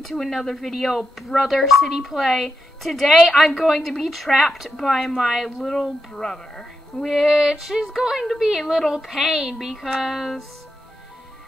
Welcome to another video, Brother City Play. Today I'm going to be trapped by my little brother, which is going to be a little pain because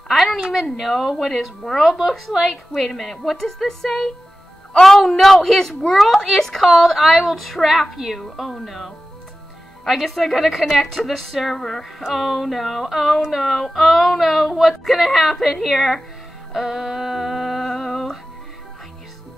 I don't even know what his world looks like. Wait a minute, what does this say? Oh no, his world is called I Will Trap You. Oh no. I guess I gotta connect to the server. Oh no, oh no, oh no, what's gonna happen here? Oh,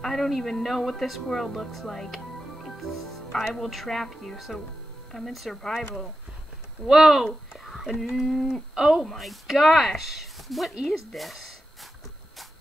I don't even know what this world looks like. It's, I will trap you, so I'm in survival. Whoa! Oh my gosh! What is this?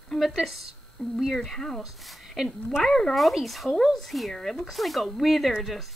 I'm at this weird house. And why are all these holes here? It looks like a wither just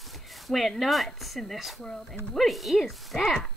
went nuts in this world. And what is that?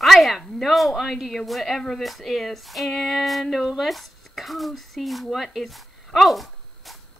I have no idea whatever this is. And let's go see what is. Oh,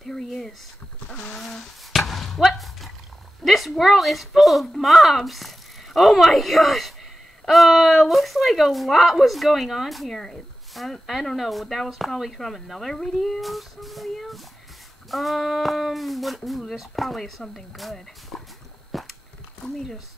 there he is. Uh, what? This world is full of mobs. Oh my gosh. Uh, looks like a lot was going on here. I, I don't know. That was probably from another video. Somebody else. Um, what? Ooh, this probably is something good. Let me just.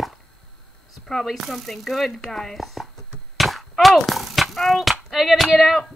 It's probably something good, guys. Oh! Oh! I gotta get out.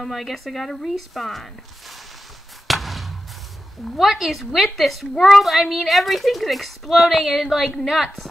Um, I guess I gotta respawn. What is with this world? I mean, everything's exploding and like nuts.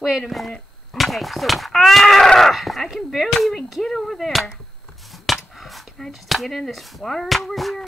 Wait a minute. Okay, so ah, I can barely even get over there. Can I just get in this water over here?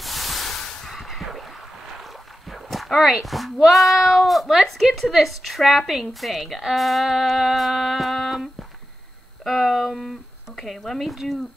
Alright, well, let's get to this trapping thing. Um, um, Okay, let me do...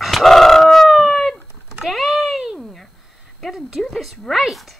Oh, dang! I gotta do this right.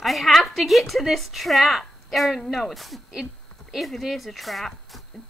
I have to get to this trap. Or, no, it's, it, if it is a trap,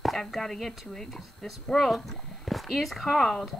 I've got to get to it. Cause this world is called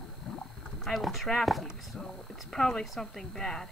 I Will Trap You, so it's probably something bad.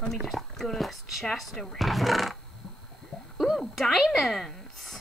Let me just go to this chest over here. Ooh, diamonds!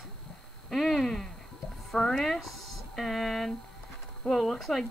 Mmm, furnace, and well, it looks like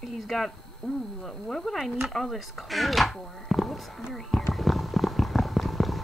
he's got... Ooh, what would I need all this coal for? What's under here?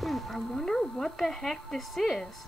Hmm, I wonder what the heck this is.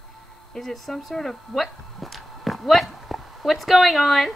Is it some sort of... What? What? What's going on?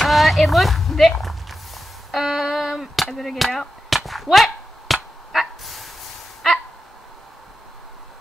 Uh, it looks... That, um, I better get out. What? I, I,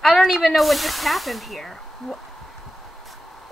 I don't even know what just happened here. What?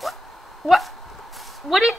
What? What? What did...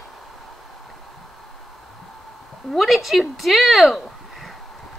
What did you do?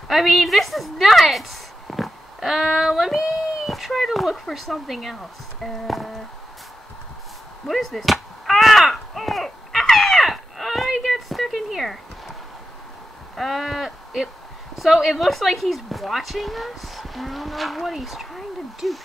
I mean, this is nuts. Uh, let me try to look for something else. Uh, what is this? Ah! Oh, ah! I got stuck in here. Uh, it... So, it looks like he's watching us. I don't know what he's trying to do.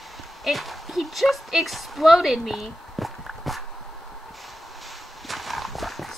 And he just exploded me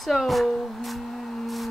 So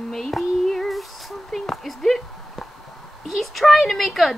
maybe or something. Is this? He's trying to make a.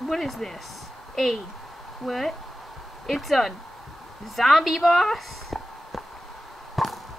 What is this? A what? It's a zombie boss.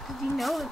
Did you know? it?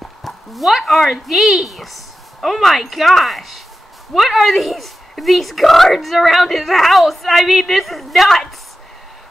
What are these? Oh my gosh! What are these? These guards around his house. I mean, this is nuts.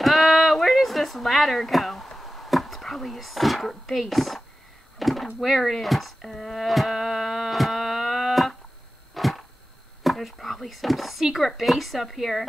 Uh, where does this ladder go? It's probably a secret base where it is. Uh, there's probably some secret base up here.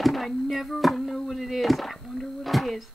And I never will know what it is. I wonder what it is.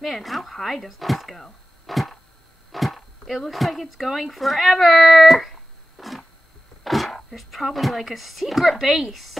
Man, how high does this go? It looks like it's going forever! There's probably like a secret base.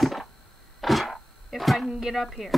If I can get up here.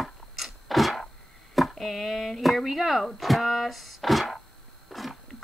And here we go. Just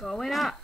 going up.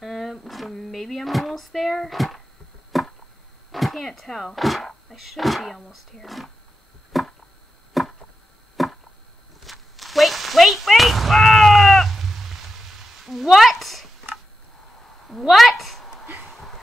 Um, so maybe I'm almost there? I can't tell. I should be almost here. Wait, wait, wait! Whoa! What? What?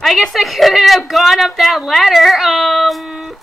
I guess I couldn't have gone up that ladder. Um,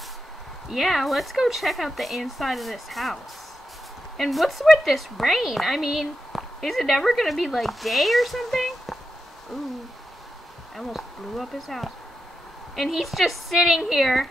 yeah, let's go check out the inside of this house. And what's with this rain? I mean, is it ever gonna be like day or something? Ooh. I almost blew up his house. And he's just sitting here.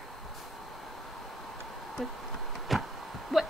What?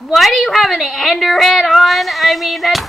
Why do you have an ender head on? I mean, that's...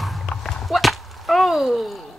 What? Oh.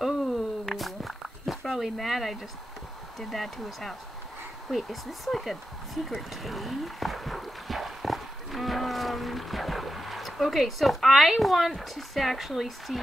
Oh. He's probably mad I just did that to his house. Wait, is this like a secret cave? Um... Okay, so I want to actually see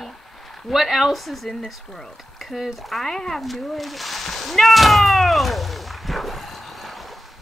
what else is in this world. Because I have no idea. No!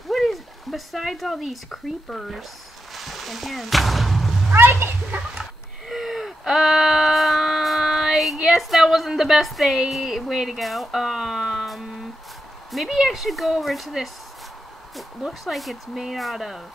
What is, besides all these creepers and him? Uh, I guess that wasn't the best day, way to go. Um, maybe I should go over to this. looks like it's made out of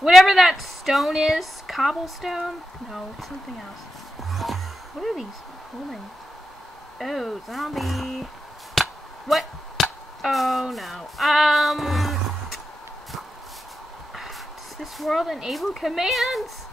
whatever that stone is. Cobblestone? No, it's something else. What are these holding? Oh, zombie. What? Oh no. Um. Does this world enable commands?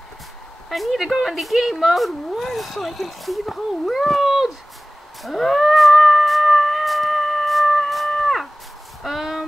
I need to go into game mode one so I can see the whole world. Ah! Um.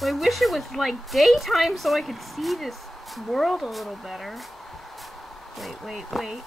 I wish it was like daytime so I could see this world a little better. Wait, wait, wait.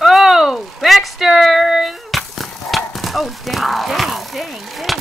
Oh! Baxter's! Oh, dang, dang, dang, dang.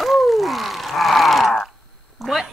Oh! What?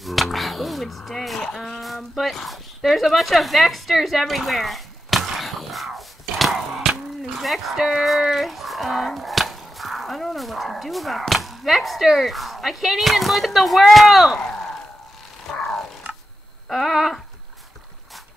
Oh, it's day. Um, but there's a bunch of Vexters everywhere. Mm, Vexters. Um, I don't know what to do about this. Vexters! I can't even look at the world! Ah. Uh,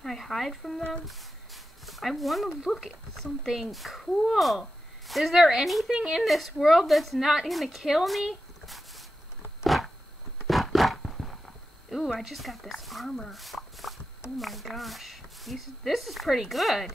I hide from them? I want to look at something cool. Is there anything in this world that's not to kill me? Ooh, I just got this armor. Oh my gosh. This, this is pretty good.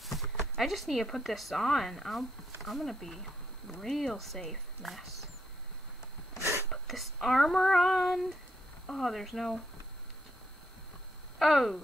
I just need to put this on. I'll, I'm to be real safe in this. Put this armor on. Oh, there's no... Oh.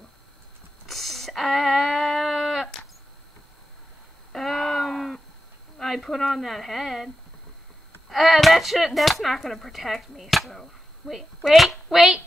Uh, um, I put on that head. Uh, that should, that's not gonna protect me, so. Wait, wait, wait!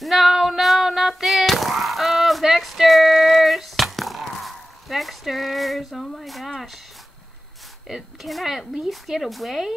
No, no, not this! Oh, Vexters! Vexters, oh my gosh. It, can I at least get away?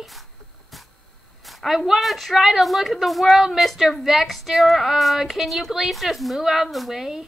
I want to try to look at the world, Mr. Vexter. Uh, can you please just move out of the way?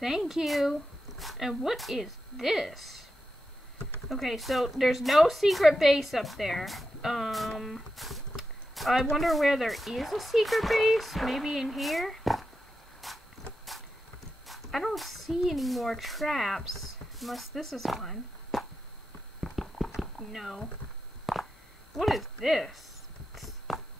Thank you. And what is this? Okay, so there's no secret base up there. Um, I wonder where there is a secret base. Maybe in here? I don't see any more traps. Unless this is one. No. What is this? this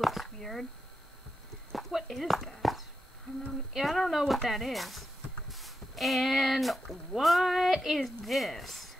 looks weird. What is that? I don't, I don't know what that is. And what is this?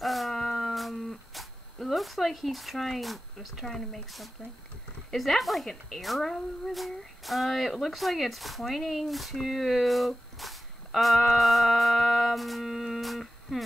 Um, looks like he's trying, was trying to make something. Is that like an arrow over there? Uh, it looks like it's pointing to, um, hmm.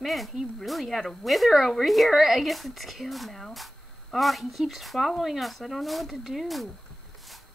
Man, he really had a wither over here. I guess it's killed now. Oh, he keeps following us. I don't know what to do.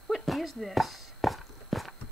What is this?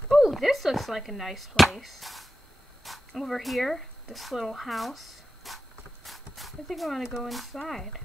Oh, this looks like a nice place. Over here, this little house. I think I want to go inside.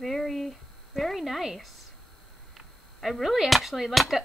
Very, very nice. I really actually like the...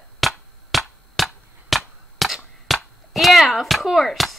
Yeah, of course.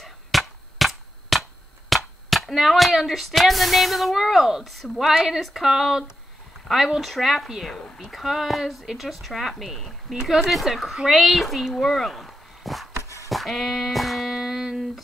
Now I understand the name of the world. Why it is called I will trap you because it just trapped me. Because it's a crazy world. And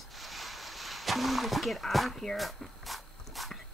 let me just get out of here.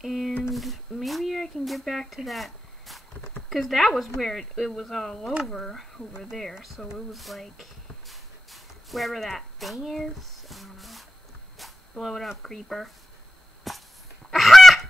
And maybe I can get back to that. Because that was where it, it was all over, over there. So it was like, wherever that thing is. I don't know. Blow it up, creeper.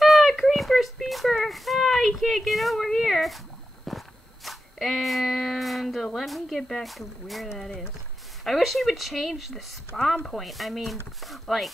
Ah, creeper speeper! Ah, you can't get over here. And let me get back to where that is. I wish he would change the spawn point. I mean, like,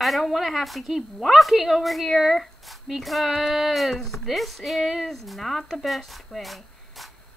I don't want to have to keep walking over here because this is not the best way.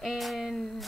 And,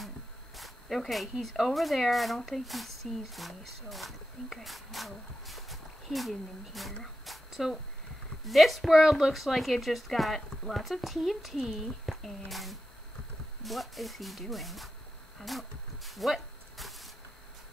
okay, he's over there. I don't think he sees me, so I think I go hidden in here. So, this world looks like it just got lots of TNT, and what is he doing? I don't, what?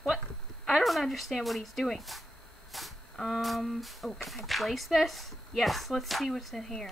What? I don't understand what he's doing. Um, oh, can I place this? Yes, let's see what's in here.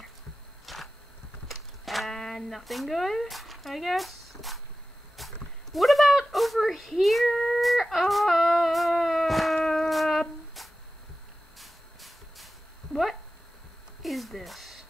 And uh, nothing good, I guess. What about over here? Uh, what is this?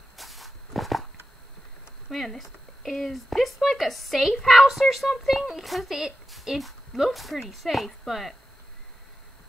Man, this is this like a safe house or something? Because it it looks pretty safe, but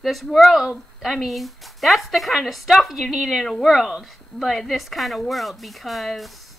this world, I mean, that's the kind of stuff you need in a world, like this kind of world, because,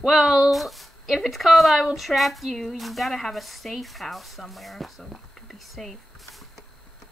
well, if it's called I Will Trap You, you gotta have a safe house somewhere, so you could be safe.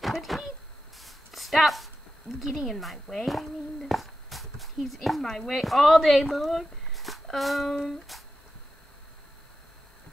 Could he stop getting in my way? I mean, he's in my way all day long. Um,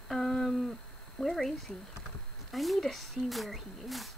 um, where is he? I need to see where he is.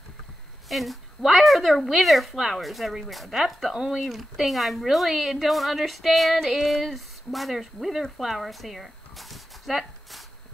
And why are there wither flowers everywhere? That's the only thing I really don't understand is why there's wither flowers here. Is that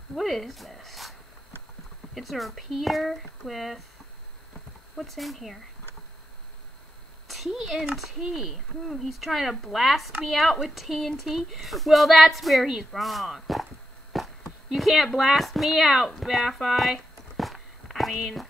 what is this? It's a repeater with what's in here? TNT. Hmm, he's trying to blast me out with TNT. Well, that's where he's wrong. You can't blast me out, Vafi. I mean,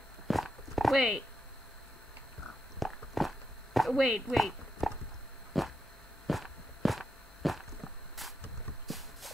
wait. Wait, wait.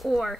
Or,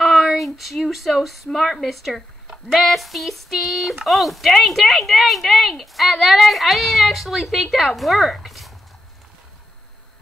aren't you so smart, Mister Nasty Steve? Oh, dang, dang, dang, dang! Uh, that I didn't actually think that worked.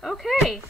Okay,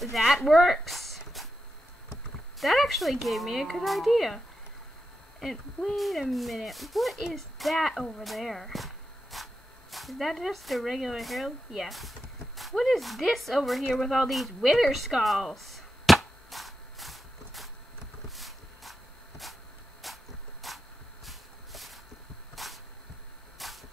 that works. That actually gave me a good idea. And wait a minute, what is that over there? Is that just a regular hill? Yes. What is this over here with all these wither skulls?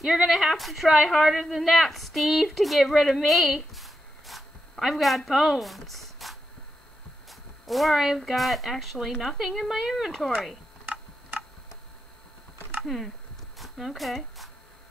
You're gonna have to try harder than that, Steve, to get rid of me. I've got bones. Or I've got actually nothing in my inventory. Hmm. Okay.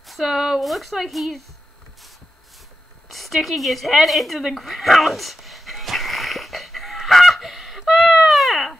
So, it looks like he's sticking his head into the ground. ah!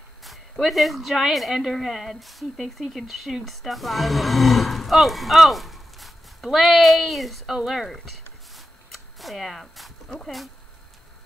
With his giant ender head. He thinks he can shoot stuff out of it. Oh, oh! Blaze alert. Yeah, okay.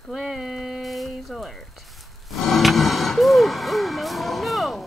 Blaze alert. Ooh, ooh, no, no, no.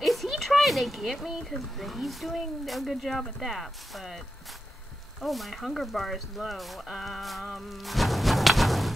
Is he trying to get me? Because he's doing a good job at that, but... Oh, my hunger bar is low. Um...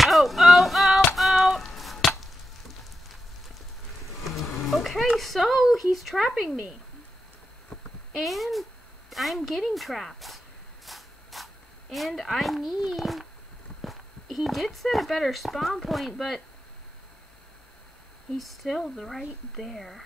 Oh, oh, oh, oh! Okay, so he's trapping me. And I'm getting trapped. And I need... He did set a better spawn point, but... He's still right there.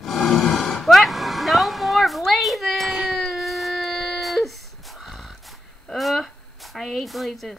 What? No more blazes! Uh, I hate blazes.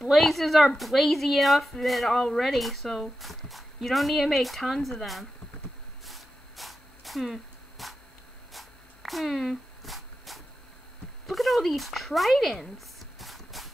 Blazes are blazy enough already, so you don't need to make tons of them. Hmm. Hmm. Look at all these tridents.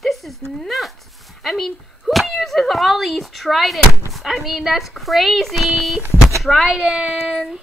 This is nuts. I mean, who uses all these tridents? I mean, that's crazy. Trident.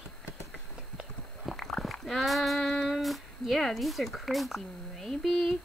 Um, yeah, these are crazy. Maybe?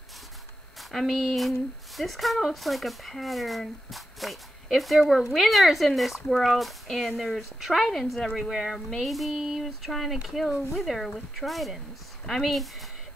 I mean, this kind of looks like a pattern. Wait, if there were withers in this world and there's tridents everywhere, maybe he was trying to kill wither with tridents. I mean,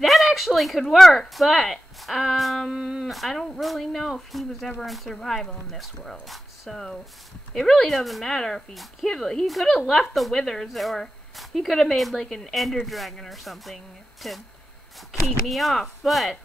that actually could work, but um, I don't really know if he was ever in survival in this world. So it really doesn't matter if he. He could have left the withers or he could have made like an ender dragon or something to keep me off, but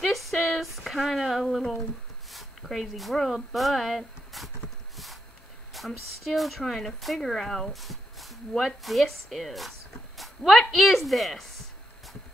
this is kind of a little crazy world, but I'm still trying to figure out what this is. What is this?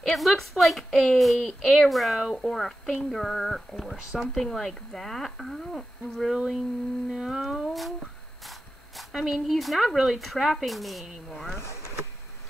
It looks like a arrow or a finger or something like that. I don't really know. I mean, he's not really trapping me anymore.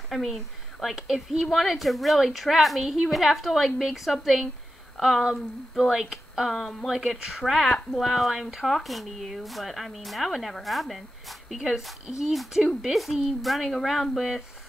I mean, like, if he wanted to really trap me, he would have to, like, make something, um, like, um, like a trap while I'm talking to you, but, I mean, that would never happen, because he's too busy running around with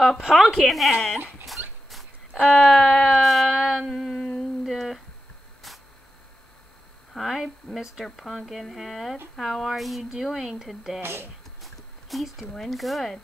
a pumpkin head. And, uh, hi, Mr. Pumpkinhead. How are you doing today? He's doing good.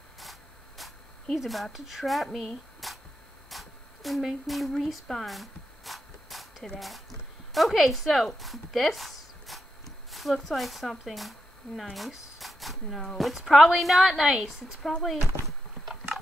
He's about to trap me and make me respawn today. Okay, so this looks like something nice. No, it's probably not nice. It's probably...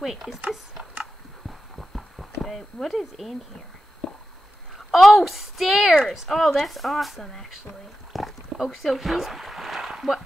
Wait, is this... Okay, what is in here? Oh, stairs! Oh, that's awesome, actually. Oh, so he's... What?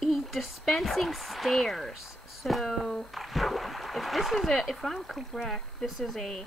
He's dispensing stairs. So, if this is a... If I'm correct, this is a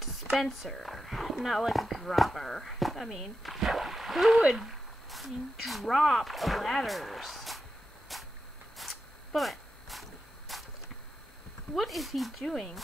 dispenser, not like a dropper. I mean, who would drop ladders? But, what is he doing?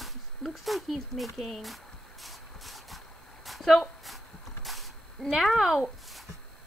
Looks like he's making... So, now,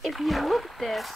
if you look at this,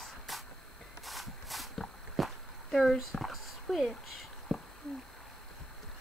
there's a switch.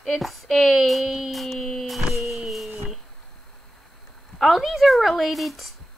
It's a... All these are related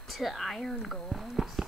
to iron golems.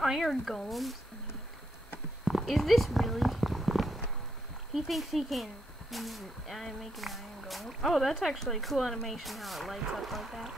Iron golems? Is this really? He thinks he can uh, make an iron golem. Oh, that's actually a cool animation how it lights up like that.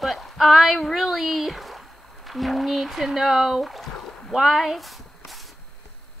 But I really need to know why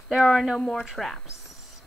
there are no more traps.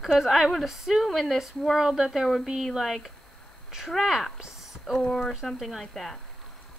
Because I would assume in this world that there would be like traps or something like that.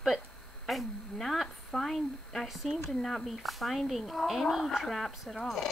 But I'm not find I seem to not be finding any traps at all.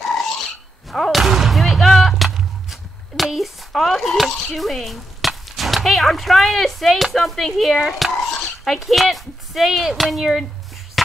All he's doing uh these all he is doing Hey, I'm trying to say something here. I can't say it when you're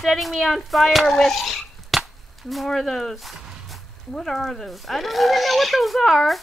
setting me on fire with more of those. What are those? I don't even know what those are.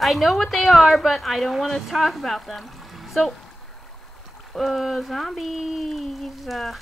I know what they are, but I don't want to talk about them. So, uh, zombies, uh,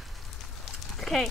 okay.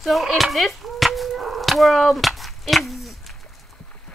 So if this world is,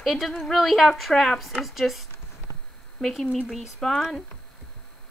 it doesn't really have traps, it's just making me respawn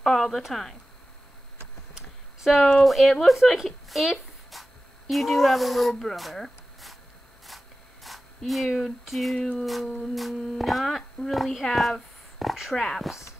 all the time. So it looks like if you do have a little brother, you do not really have traps.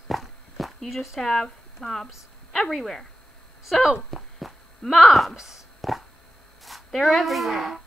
You just have mobs everywhere. So, mobs. They're everywhere.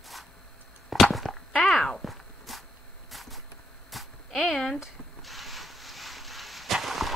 Ow. And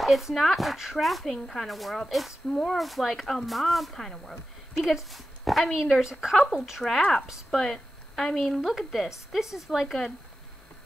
it's not a trapping kind of world. It's more of like a mob kind of world. Because, I mean, there's a couple traps, but, I mean, look at this. This is like a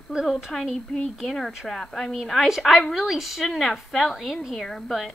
little tiny beginner trap. I mean, I, I really shouldn't have fell in here, but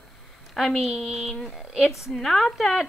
I mean, it's not that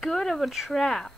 good of a trap.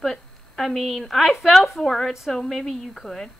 But I mean, I fell for it, so maybe you could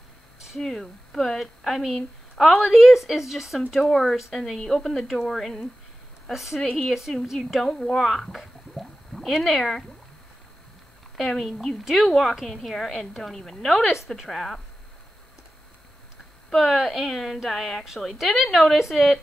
too. But I mean, all of these is just some doors, and then you open the door, and he assumes you don't walk in there. I mean, you do walk in here and don't even notice the trap. But, and I actually didn't notice it.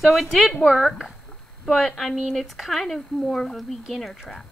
So it did work. But, I mean, it's kind of more of a beginner trap.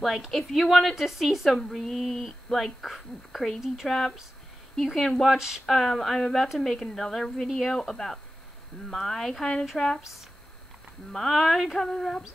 Like, if you wanted to see some re, like, cr crazy traps, you can watch, um, I'm about to make another video about my kind of traps. My kind of traps.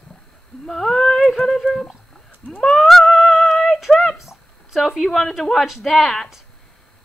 My kind of traps. My traps! So if you wanted to watch that,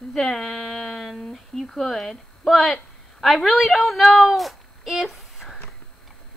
then you could. But I really don't know if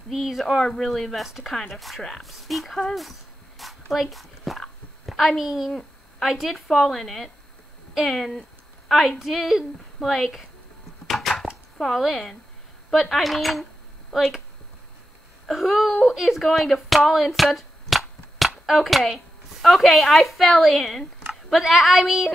these are really the best kind of traps because, like, I mean, I did fall in it, and I did like fall in, but I mean, like, who is going to fall in such? Okay, okay, I fell in, but I mean,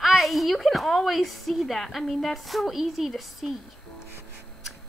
I you can always see that. I mean, that's so easy to see.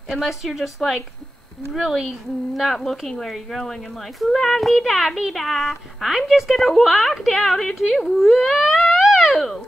Unless you're just like really not looking where you're going and like la di da di da. I'm just gonna walk down into whoa.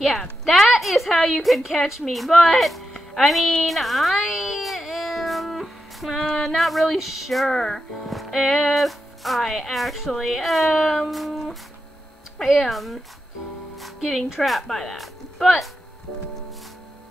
Yeah, that is how you could catch me. But I mean, I am uh, not really sure if I actually um am getting trapped by that. But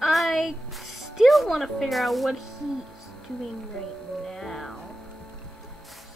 I still want to figure out what he's doing right now.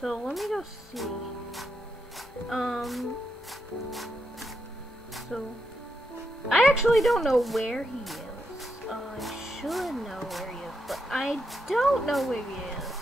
So let me go see. Um. So I actually don't know where he is. Uh, I should know where he is, but I don't know where he is.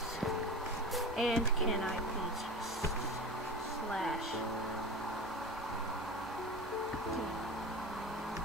And can I please slash?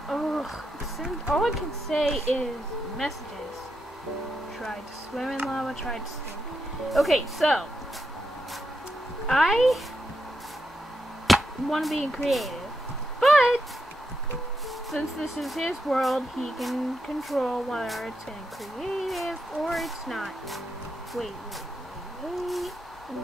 Oh, send, all I can say is messages. Tried to swim in lava, tried to swim. Okay, so I want to be creative, but since this is his world, he can control whether it's getting creative or it's not. Wait, wait, wait.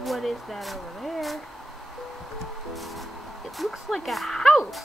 What is that over there? It looks like a house.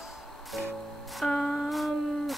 Um,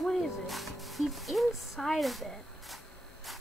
what is it? He's inside of it.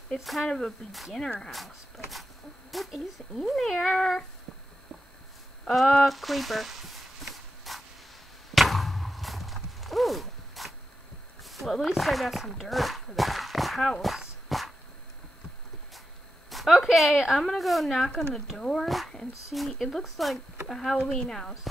It's kind of a beginner house, but what is in there? Uh, creeper. Ooh. Well, at least I got some dirt for that house. Okay, I'm gonna go knock on the door and see. It looks like a Halloween house.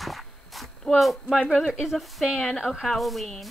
Well, my brother is a fan of Halloween.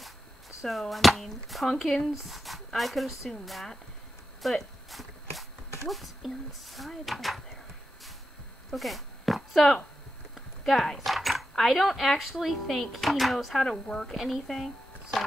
So, I mean, pumpkins, I could assume that. But, what's inside of there? Okay, so, guys, I don't actually think he knows how to work anything. So,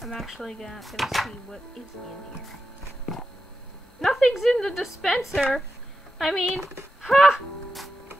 I'm actually gonna, gonna see what is in here. Nothing's in the dispenser. I mean, ha!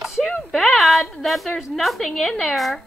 Too bad that there's nothing in there.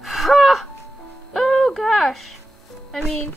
Ha! Oh gosh. I mean,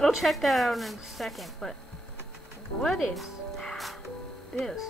I'll check that out in a second, but what is this?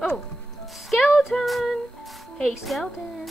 Oh, skeleton! Hey, skeleton.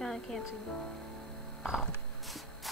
I can't see.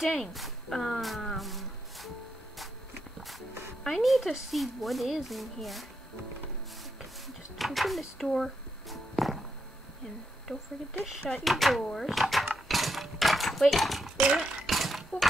Dang. Um, I need to see what is in here. Just open this door. And don't forget to shut your doors. Wait, wait. What?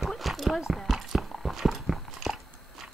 What was that?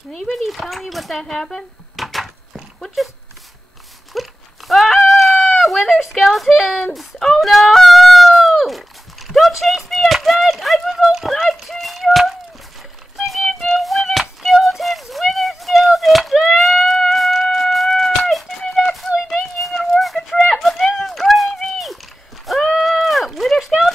Can anybody tell me what that happened? What just...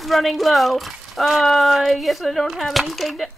is running low. Uh, I guess I don't have anything to...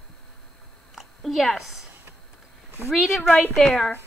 Yes. Read it right there.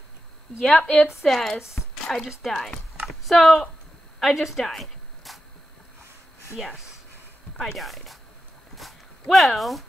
Yep, it says I just died. So, I just died. Yes, I died. Well,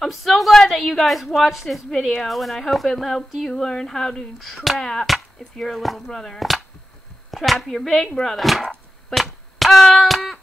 I'm so glad that you guys watched this video, and I hope it helped you learn how to trap, if you're a little brother, trap your big brother. But, um,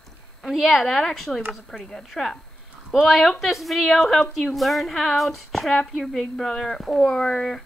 yeah, that actually was a pretty good trap. Well, I hope this video helped you learn how to trap your big brother, or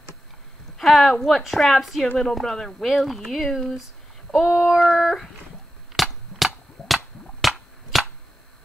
how what traps your little brother will use, or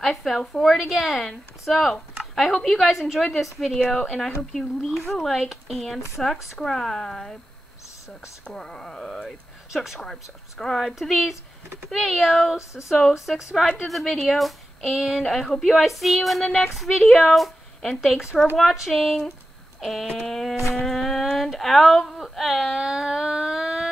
I fell for it again. So, I hope you guys enjoyed this video, and I hope you leave a like and subscribe. subscribe, subscribe, subscribe to these videos. So subscribe to the video, and I hope you I see you in the next video. And thanks for watching. And out